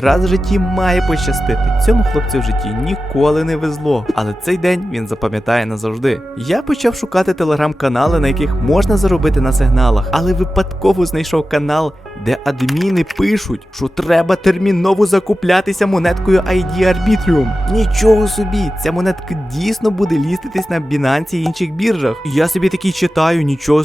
раз в житті має пощастити. Цьому хлопцю в житті ніколи не везло, але цей день він запам'ятає назавжди. Я почав шукати телеграм-канали, на яких можна заробити на сигналах, але випадково знайшов канал, де адміни пишуть, що треба терміново закуплятися монеткою ID Arbitrium. Нічого собі, ця монетка дійсно буде ліститись на Binance і інших біржах. Я собі такий читаю, нічого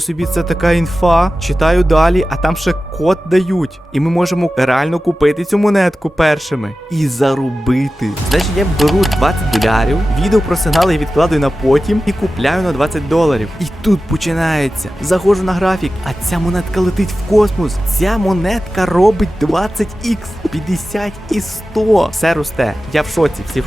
собі, це така інфа. Читаю далі, а там ще код дають. І ми можемо реально купити цю монетку першими і зарубити. Значить, я беру 20 долярів, відео про сигнали відкладаю на потім і купляю на 20 доларів. І тут починається. Заходжу на графік, а ця монетка летить в космос. Ця монетка робить 20х, 50 і 100. Все росте. Я в шоці. Всі в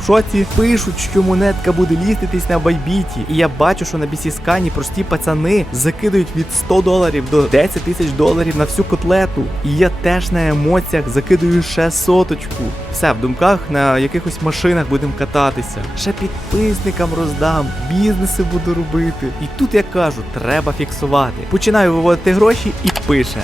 шоці пишуть, що монетка буде ліститись на байбіті. І я бачу, що на BC скані прості пацани закидують від 100 доларів до 10 тисяч доларів на всю котлету. І я теж на емоціях закидую ще соточку. Все, в думках на якихось машинах будемо кататися. Ще підписникам роздам, бізнеси буду робити. І тут я кажу, треба фіксувати. Починаю виводити гроші і пише: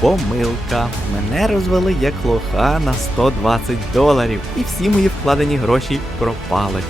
Помилка. Мене розвели як лоха на 120 доларів. І всі мої вкладені гроші пропали.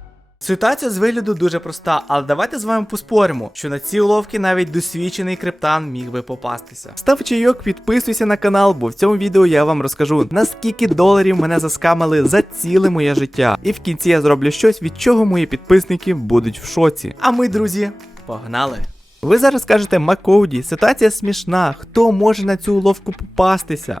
Ситуація з вигляду дуже проста, але давайте з вами поспоримо, що на ці уловки навіть досвідчений криптан міг би попастися. Став чайок, підписуйся на канал, бо в цьому відео я вам розкажу, наскільки доларів мене заскамали за ціле моє життя. І в кінці я зроблю щось, від чого мої підписники будуть в шоці. А ми, друзі, погнали! Ви зараз скажете Макоуді, ситуація смішна. Хто може на цю уловку попастися?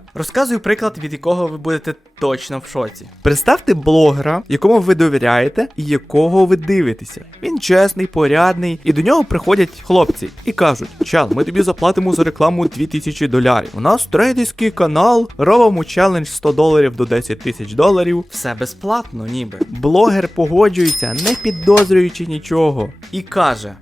Розказую приклад, від якого ви будете точно в шоці. Представте блогера, якому ви довіряєте і якого ви дивитеся. Він чесний, порядний, і до нього приходять хлопці і кажуть: Чел, ми тобі заплатимо за рекламу 2000 долярів. У нас трейдерський канал, робимо челендж 100 доларів до 10 тисяч доларів. Все безплатно, ніби. Блогер погоджується, не підозрюючи нічого, і каже.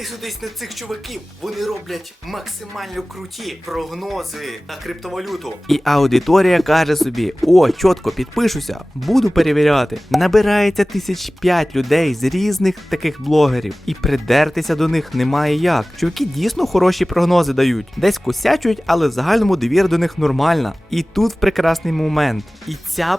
Підписуйтесь на цих чуваків, вони роблять максимально круті прогнози на криптовалюту. І аудиторія каже собі: о, чітко підпишуся, буду перевіряти. Набирається тисяч п'ять людей з різних таких блогерів, і придертися до них немає як. Чуваки дійсно хороші прогнози дають, десь косячують, але в загальному довір до них нормальна. І тут прекрасний момент. І ця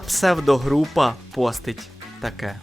псевдогрупа постить таке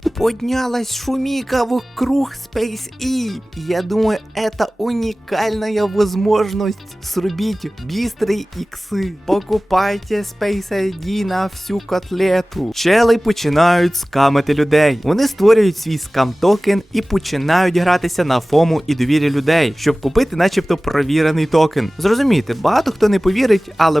Поднялась шумика вокруг SpaceE. Я думаю, это уникальная возможность срубить быстрые иксы. Покупайте Space ID на всю котлету. Чели починають скамити людей. Вони створюють свій скам токен і починають гратися на фому і довірі людей, щоб купити, начебто, провірений токен. Зрозумійте, багато хто не повірить, але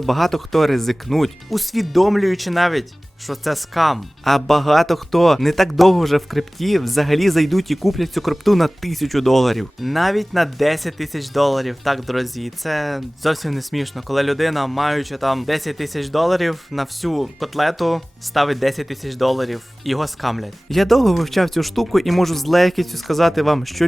багато хто ризикнуть, усвідомлюючи навіть що це скам. А багато хто не так довго вже в крипті взагалі зайдуть і куплять цю крипту на тисячу доларів. Навіть на 10 тисяч доларів, так, друзі. Це зовсім не смішно, коли людина, маючи там 10 тисяч доларів на всю котлету, ставить 10 тисяч доларів і його скамлять. Я довго вивчав цю штуку і можу з легкістю сказати вам, що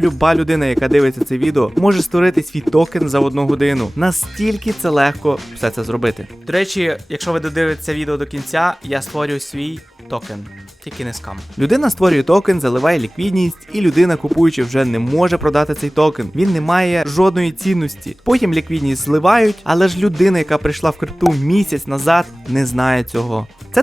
люба людина, яка дивиться це відео, може створити свій токен за одну годину. Настільки це легко все це зробити. До речі, якщо ви додивитеся відео до кінця, я створюю свій токен. Тільки не скам. Людина створює токен, заливає ліквідність, і людина, купуючи, вже не може продати цей токен. Він не має жодної цінності. Потім ліквідність зливають, але ж людина, яка прийшла в крипту місяць назад, не знає цього. Це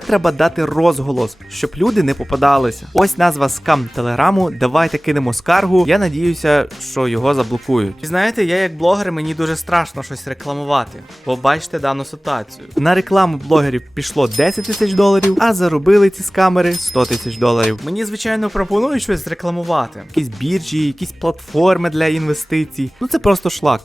треба дати розголос, щоб люди не попадалися. Ось назва скам телеграму. Давайте кинемо скаргу. Я надіюся, що його заблокують. І знаєте, я як блогер, мені дуже страшно щось рекламувати. Бо бачите дану ситуацію. На рекламу блогерів пішло 10 тисяч доларів, а заробили ці скамери 100 тисяч доларів. Мені, звичайно, пропонують щось рекламувати. Якісь біржі, якісь платформи для інвестицій. Ну це просто шлак.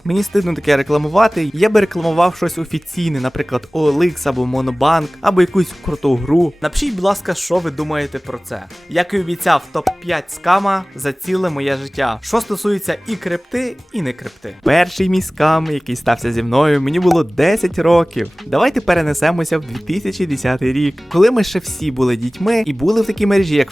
Мені стидно таке рекламувати. Я би рекламував щось офіційне, наприклад, OLX або Monobank, або якусь круту гру. Напишіть, будь ласка, що ви думаєте про це. Як і обіцяв, топ-5 скама за ціле моє життя. Що стосується і крипти, і не крипти. Перший мій скам, який стався зі мною, мені було 10 років. Давайте перенесемося в 2010 рік, коли ми ще всі були дітьми і були в такій мережі, як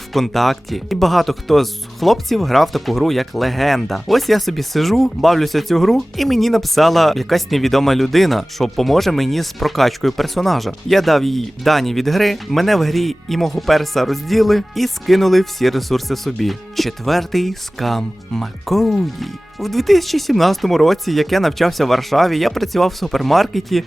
ВКонтакті. І багато хто з хлопців грав таку гру, як легенда. Ось я собі сижу, бавлюся цю гру, і мені написала якась невідома людина, що поможе мені з прокачкою персонажа. Я дав їй дані від гри, мене в грі і мого перса розділи і скинули всі ресурси собі. Четвертий скам Макоуді. В 2017 році, як я навчався в Варшаві, я працював в супермаркеті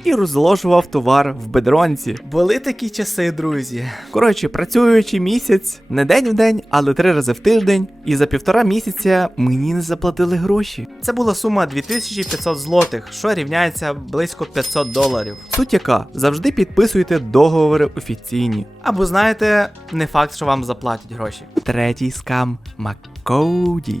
і розложував товар в бедронці. Були такі часи, друзі. Коротше, працюючи місяць, не день в день, але три рази в тиждень, і за півтора місяця мені не заплатили гроші. Це була сума 2500 злотих, що рівняється близько 500 доларів. Суть яка завжди підписуйте договори офіційні. Або знаєте, не факт, що вам заплатять гроші. Третій скам Макоуді.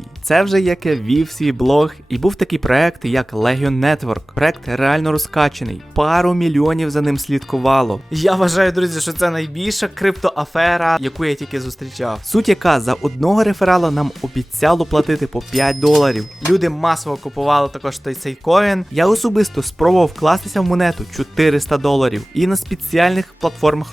Це вже як я вів свій блог, і був такий проект, як Legion Network. Проект реально розкачений. Пару мільйонів за ним слідкувало. Я вважаю, друзі, що це найбільша криптоафера, яку я тільки зустрічав. Суть яка за одного реферала нам обіцяло платити по 5 доларів. Люди масово купували також той цей коін. Я особисто спробував вкластися в монету 400 доларів і на спеціальних платформах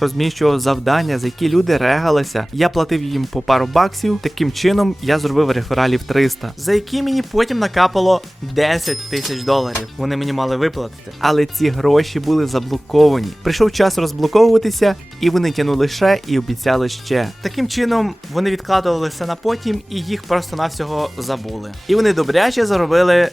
розміщував завдання, за які люди регалися. Я платив їм по пару баксів. Таким чином я зробив рефералів 300, за які мені потім накапало 10 тисяч доларів. Вони мені мали виплатити. Але ці гроші були заблоковані. Прийшов час розблоковуватися, і вони тянули ще і обіцяли ще. Таким чином вони відкладували все на потім і їх просто-навсього забули. І вони добряче заробили,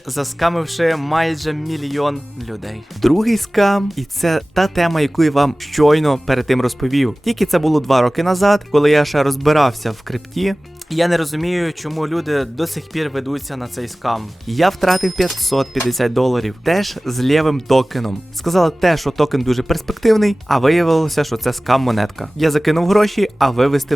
заскамивши майже мільйон людей. Другий скам, і це та тема, яку я вам щойно перед тим розповів. Тільки це було два роки назад, коли я ще розбирався в крипті. Я не розумію, чому люди до сих пір ведуться на цей скам. Я втратив 550 доларів, теж з лівим токеном. Сказали те, що токен дуже перспективний, а виявилося, що це скам монетка. Я закинув гроші, а вивести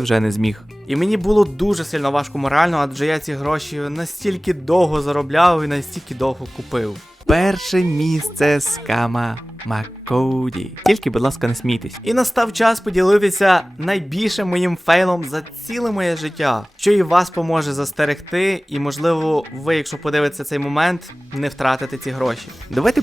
вже не зміг. І мені було дуже сильно важко морально, адже я ці гроші настільки довго заробляв і настільки довго купив. Перше місце скама Макоуді. Тільки, будь ласка, не смійтесь. І настав час поділитися найбільшим моїм фейлом за ціле моє життя, що і вас поможе застерегти, і можливо, ви, якщо подивитеся цей момент, не втратите ці гроші. Давайте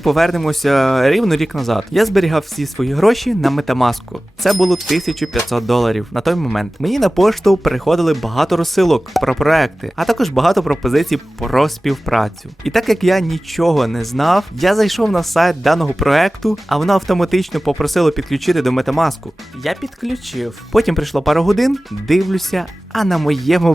повернемося рівно рік назад. Я зберігав всі свої гроші на метамаску. Це було 1500 доларів на той момент. Мені на пошту приходили багато розсилок про проекти, а також багато пропозицій про співпрацю. І так як я нічого не знав, я зайшов на сайт даного проекту, а воно автоматично попросило підключити до метамаску. Я підключив. Потім прийшло пару годин, дивлюся, а на моєму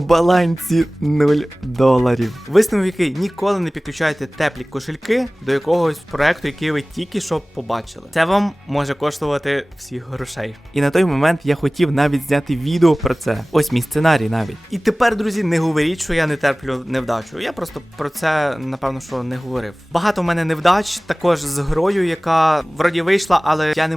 балансі 0 доларів. Висновок який ніколи не підключайте теплі кошельки до якогось проекту, який ви тільки що побачили. Це вам може коштувати всіх грошей. І на той момент я хотів навіть зняти відео про це. Ось мій сценарій навіть. І тепер, друзі, не говоріть, що я не терплю невдачу. Я просто про це напевно що не говорив. Багато в мене невдач, також з грою, яка вроді вийшла, але я не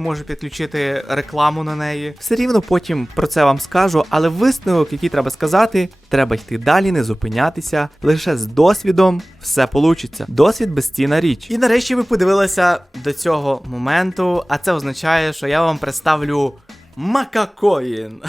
можу підключити рекламу на неї. Все рівно потім про це вам скажу, але висновок, який треба сказати, треба йти далі, не зупинятися. Лише з досвідом все получиться. Досвід безцінна річ. І нарешті ви подивилися до цього моменту, а це означає, що я вам представлю Макакоїн.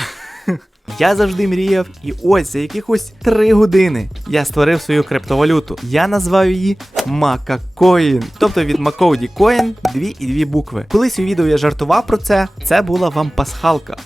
Я завжди мріяв, і ось за якихось 3 години я створив свою криптовалюту. Я назвав її Макакоін. Тобто від Макоуді Коін дві і дві букви. Колись у відео я жартував про це, це була вам пасхалка.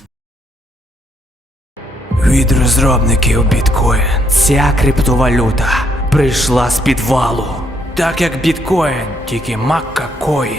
Від розробників біткоін. Ця криптовалюта прийшла з підвалу. Так як біткоін, тільки Макакоін.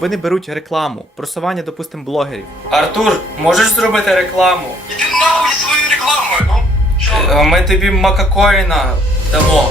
Вони беруть рекламу, просування, допустимо, блогерів. Артур, можеш зробити рекламу? Іди нахуй зі своєю рекламою, ну. Що? Ми тобі макакоїна дамо.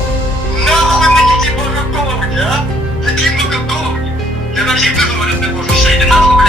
Нахуй мені ті макакологні, а? Які макакологні? Я навіть виговорити не можу. Все, іди нахуй,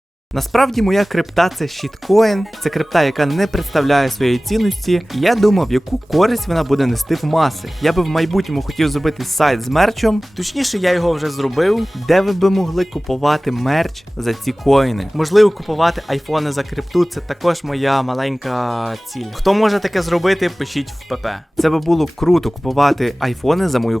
Насправді моя крипта це щіткоін, це крипта, яка не представляє своєї цінності. І я думав, яку користь вона буде нести в маси. Я би в майбутньому хотів зробити сайт з мерчем. Точніше, я його вже зробив, де ви би могли купувати мерч за ці коїни. Можливо, купувати айфони за крипту це також моя маленька ціль. Хто може таке зробити, пишіть в ПП. Це би було круто купувати айфони за мою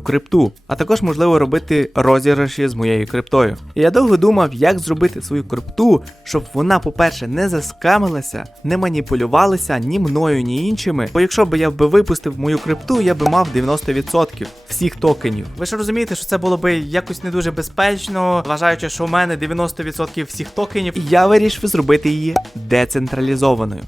крипту, а також можливо робити розіграші з моєю криптою. І я довго думав, як зробити свою крипту, щоб вона, по-перше, не заскамилася, не маніпулювалася ні мною, ні іншими. Бо якщо б я би випустив мою крипту, я би мав 90% всіх токенів. Ви ж розумієте, що це було би якось не дуже безпечно, вважаючи, що у мене 90% всіх токенів, і я вирішив зробити її децентралізованою.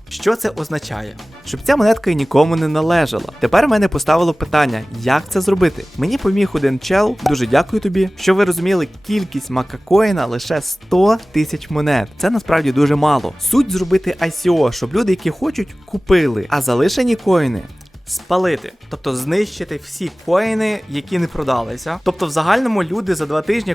Що це означає? Щоб ця монетка нікому не належала. Тепер мене поставило питання, як це зробити. Мені поміг один чел, дуже дякую тобі, що ви розуміли кількість макакоїна лише 100 тисяч монет. Це насправді дуже мало. Суть зробити ICO, щоб люди, які хочуть, купили, а залишені коїни спалити, тобто знищити всі коїни, які не продалися. Тобто, в загальному люди за два тижні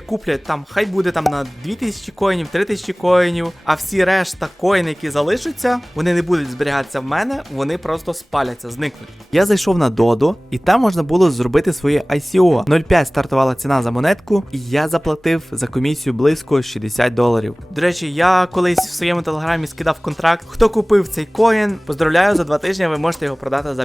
куплять там, хай буде там на 2000 коїнів, 3000 коїнів, а всі решта коїни, які залишаться, вони не будуть зберігатися в мене, вони просто спаляться, зникнуть. Я зайшов на Dodo, і там можна було зробити своє ICO. 0,5 стартувала ціна за монетку, і я заплатив за комісію близько 60 доларів. До речі, я колись в своєму телеграмі скидав контракт. Хто купив цей коін, поздравляю, за два тижні ви можете його продати за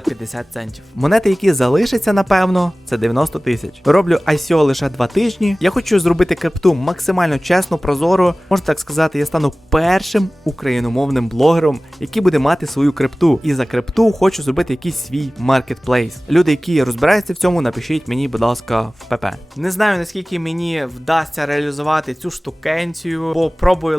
50 центів. Монети, які залишаться, напевно, це 90 тисяч. Роблю ICO лише два тижні. Я хочу зробити крипту максимально чесно, прозоро. Можна так сказати, я стану першим україномовним блогером, який буде мати свою крипту. І за крипту хочу зробити якийсь свій маркетплейс. Люди, які розбираються в цьому, напишіть мені, будь ласка, в ПП. Не знаю наскільки мені вдасться реалізувати цю штукенцію, бо пробую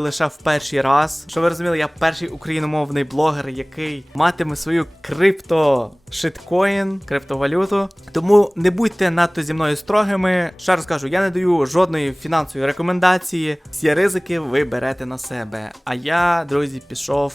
лише в перший раз. Щоб ви розуміли, я перший україномовний блогер, який матиме свою крипто шиткоін, криптовалюту. Тому не будьте надто зі мною строгими. Ще раз кажу, я не даю жодної фінансової рекомендації. Всі ризики ви берете на себе. А я, друзі, пішов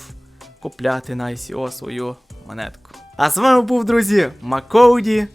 купляти на ICO свою монетку. А з вами був, друзі, Макоуді.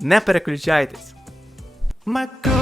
Не переключайтесь. Макоуді.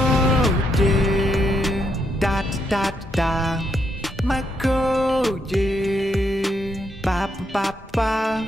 Макоуді, па-па-па-па.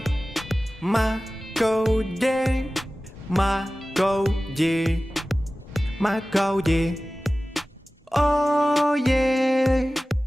Макоуді, Макоуді, Макоуді. О, є.